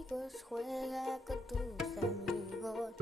amigos, juega con tus amigos.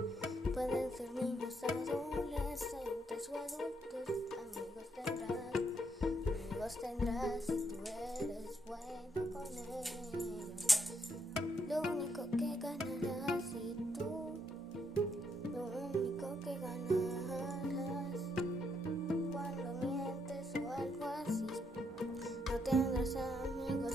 Pueden ser niños, adolescentes o adultos, amigos tendrás, amigos tendrás.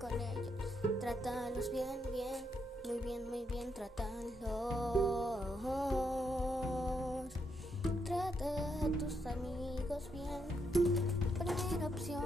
Con ellos, trátalos bien, bien, muy bien, muy bien, trátalos. tus amigos bien. Primera opción.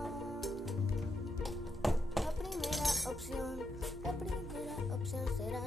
La primera opción. La primera opción será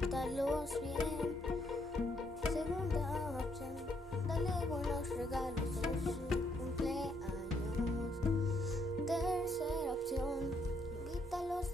tratarlos bien. Segunda opción. Dale buenos regalos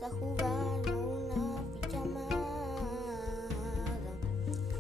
gusta jugar una pijamada.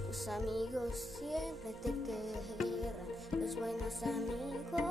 Tus amigos siempre te querrán, los buenos amigos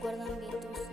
guardan bien tus